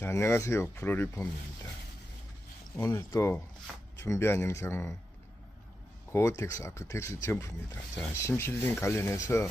자, 안녕하세요. 프로리폼입니다. 오늘 또 준비한 영상은 고어텍스 아크텍스 점프입니다. 자, 심실링 관련해서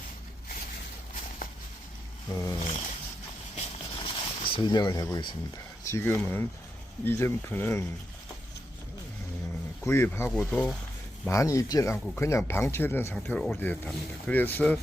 어, 설명을 해 보겠습니다. 지금은 이 점프는 어, 구입하고도 많이 입지는 않고 그냥 방치된 상태로 오래됐답니다. 그래서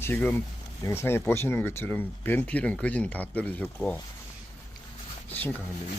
지금 영상에 보시는 것처럼 벤틸은 거진 다 떨어졌고 심각합니다.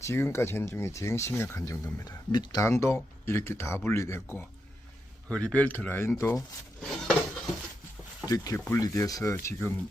지금까지 현 중에 제일 심각한 정도입니다. 밑 단도 이렇게 다 분리됐고 허리벨트 라인도 이렇게 분리돼서 지금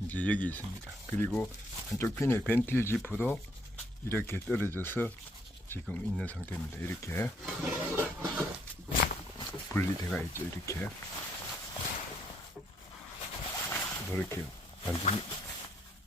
이제 여기 있습니다. 그리고 한쪽 핀의 벤틸 지프도 이렇게 떨어져서 지금 있는 상태입니다. 이렇게 분리돼가 있죠. 이렇게 이렇게 완전히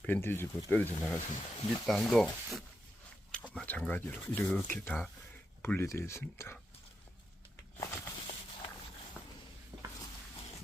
지프 떨어져 나갔습니다. 밑단도 마찬가지로 이렇게 다 분리되어 있습니다.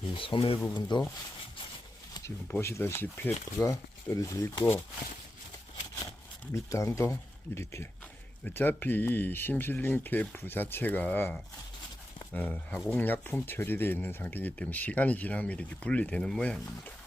이 소매 부분도 지금 보시다시피 PF가 떨어져 있고 밑단도 이렇게 어차피 이 심실링 테이프 자체가 어, 화공약품 처리되어 있는 상태이기 때문에 시간이 지나면 이렇게 분리되는 모양입니다.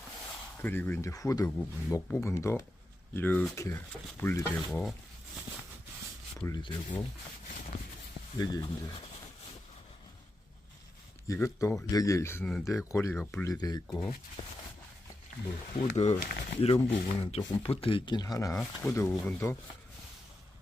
그리고 이제 후드 부분, 목 부분도 이렇게 분리되고 분리되고 여기 이제 이것도 여기에 있었는데 고리가 분리되어 있고 뭐 후드 이런 부분은 조금 붙어 있긴 하나 후드 부분도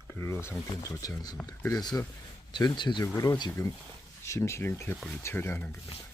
별로 상태는 좋지 않습니다. 그래서 전체적으로 지금 심실링 테이프를 처리하는 겁니다.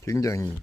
굉장히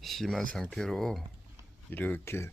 심한 상태로 이렇게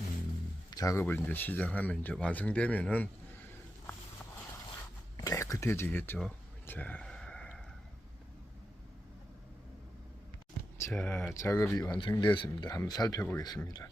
음, 작업을 이제 시작하면 이제 완성되면은 깨끗해지겠죠. 자, 자 작업이 완성되었습니다. 한번 살펴보겠습니다.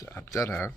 자, 앞자락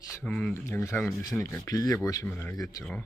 처음 영상을 있으니까 비교해 보시면 알겠죠.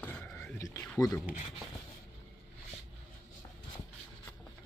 자, 이렇게 후드 부분.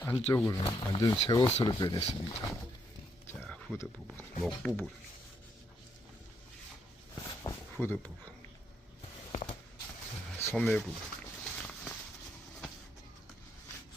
안쪽으로는 완전 새 옷으로 변했습니다. 자, 후드 부분, 목 부분, 후드 부분, 자, 소매 부분,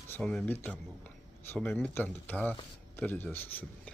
소매 밑단 부분, 소매 밑단도 다 떨어졌었습니다.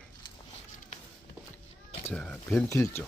자, 벤틸 쪽,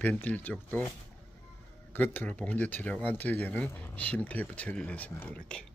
벤틸 쪽도 겉으로 봉제 처리하고 안쪽에는 심 테이프 처리를 했습니다. 이렇게.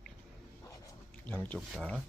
양쪽 다.